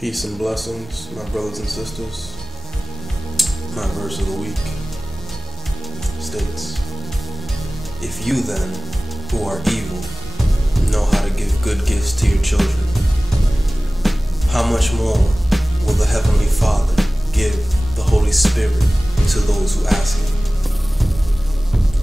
Peace and blessings, my brothers and sisters. My verse of the week states If you then, who are evil, know how to give good gifts to your children, how much more will the Heavenly Father give the Holy Spirit to those who ask Him?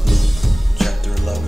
Luke chapter 11,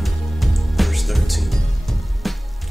verse 13.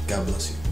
God bless you.